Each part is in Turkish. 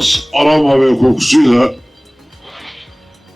az aroma ve kokusuyla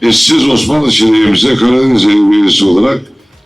eşsiz Osmanlı çileğimize Karadeniz Ehliyesi olarak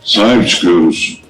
sahip çıkıyoruz.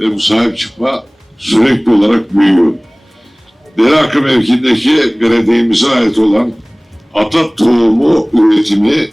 Ve bu sahip çıkma sürekli olarak büyüyor. Dereakı mevkindeki belediyemize ait olan ata tohumu üretimi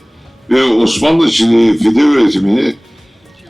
ve Osmanlı çileği fide üretimini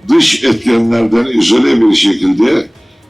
dış etkenlerden izole bir şekilde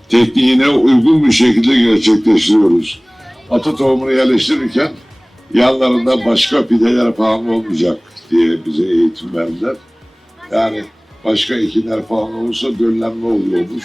tekniğine uygun bir şekilde gerçekleştiriyoruz. Ata tohumunu yerleştirirken yanlarında başka pideler falan olmayacak diye bize eğitim verdiler. Yani başka ekinler falan olursa döllenme oluyormuş.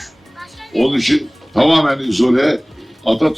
Onun için tamamen izole ata e,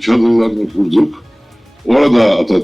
çadırlarını kurduk. Orada ata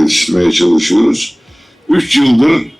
yetiştirmeye çalışıyoruz. Üç yıldır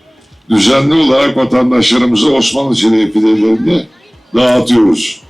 düzenli olarak vatandaşlarımıza Osmanlı çileği pidelerini dağıtıyoruz.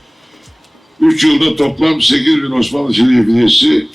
3 yılda toplam 8 bin Osmanlı çileği pidesi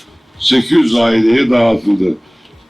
800 aileye dağıtıldı.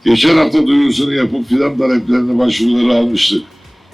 Geçen hafta duyurusunu yapıp fidan taleplerini başvuruları almıştık.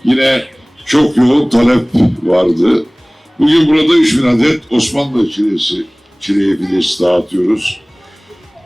Yine çok yoğun talep vardı. Bugün burada 3 bin adet Osmanlı çileği, çileği pidesi dağıtıyoruz.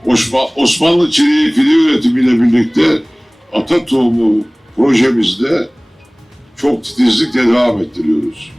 Osma- Osmanlı çileği pide üretimiyle birlikte ata tohumu projemizde çok titizlikle devam ettiriyoruz.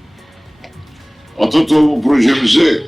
Ata tohumu projemize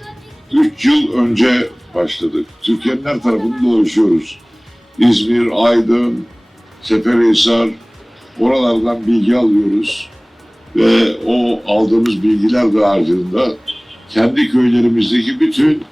3 yıl önce başladık. Türkiye'nin her tarafını dolaşıyoruz. İzmir, Aydın, Seferihisar, oralardan bilgi alıyoruz. Ve o aldığımız bilgiler dağarcığında kendi köylerimizdeki bütün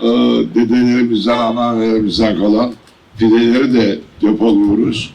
e, dedelerimizden, anneannelerimizden kalan fideleri de depoluyoruz.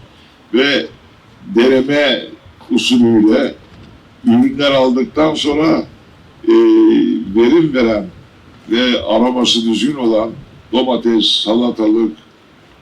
Ve dereme usulüyle ürünler aldıktan sonra e, verim veren ve aroması düzgün olan domates, salatalık,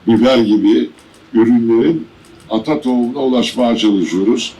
biber gibi ürünlerin ata tohumuna ulaşmaya çalışıyoruz.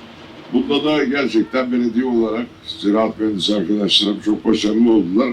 Bunda da gerçekten belediye olarak ziraat mühendisi arkadaşlarım çok başarılı oldular.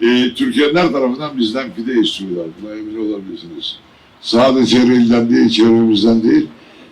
E, Türkiye'nin her tarafından bizden fide istiyorlar. Buna emin olabilirsiniz. Sadece Ereğli'den değil, çevremizden değil,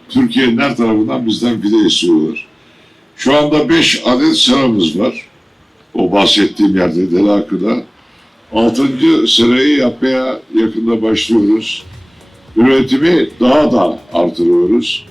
Türkiye'nin her tarafından bizden fide istiyorlar. Şu anda 5 adet sıramız var. O bahsettiğim yerde Delakı'da. Altıncı sırayı yapmaya yakında başlıyoruz. Üretimi daha da artırıyoruz.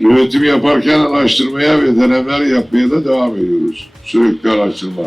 Üretimi yaparken araştırmaya ve denemeler yapmaya da devam ediyoruz. Sürekli araştırma,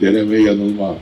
deneme yanılma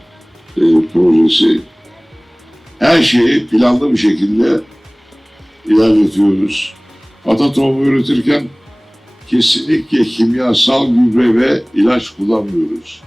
e, projesi. Her şeyi planlı bir şekilde ilerletiyoruz. Ata tohumu üretirken kesinlikle kimyasal gübre ve ilaç kullanmıyoruz.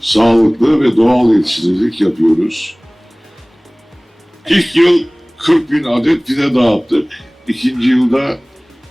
Sağlıklı ve doğal yetiştiricilik yapıyoruz. İlk yıl 40 bin adet fide dağıttık. İkinci yılda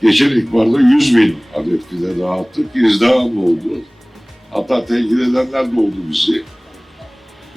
geçen ilkbaharda 100 bin adet fide dağıttık. İzdiham oldu. Hatta tenkit edenler de oldu bizi.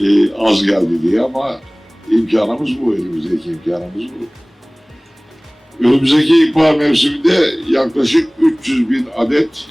Ee, az geldi diye ama imkanımız bu, elimizdeki imkanımız bu. Önümüzdeki ilkbahar mevsiminde yaklaşık 300 bin adet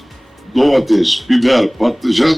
domates, biber, patlıcan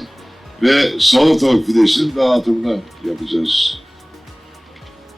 ve salatalık fidesinin dağıtımını yapacağız.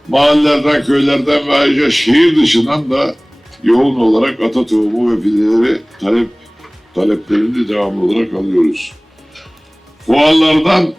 Mahallelerden, köylerden ve ayrıca şehir dışından da yoğun olarak ata tohumu ve fideleri talep taleplerini devamlı olarak alıyoruz. Fuarlardan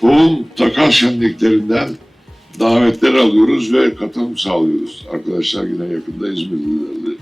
tohum takas şenliklerinden davetler alıyoruz ve katılım sağlıyoruz. Arkadaşlar yine yakında İzmirlilerdi.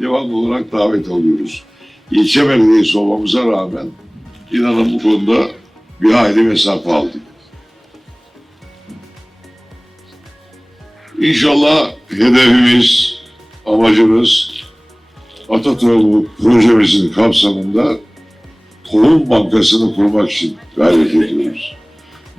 Devamlı olarak davet alıyoruz. İlçe belediyesi olmamıza rağmen inanın bu konuda bir hayli mesafe aldık. İnşallah hedefimiz, amacımız Atatoğlu projemizin kapsamında tohum bankasını kurmak için gayret ediyoruz.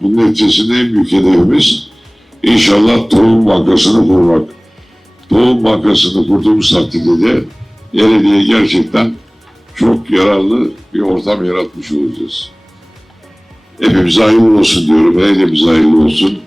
Bunun neticesinde en büyük hedefimiz İnşallah Tohum Bankası'nı kurmak. Tohum Bankası'nı kurduğumuz takdirde de Ereğli'ye gerçekten çok yararlı bir ortam yaratmış olacağız. Hepimize hayırlı olsun diyorum. Ereğli'mize hayırlı olsun.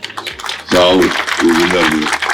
Sağ olun. İyi günler diliyorum.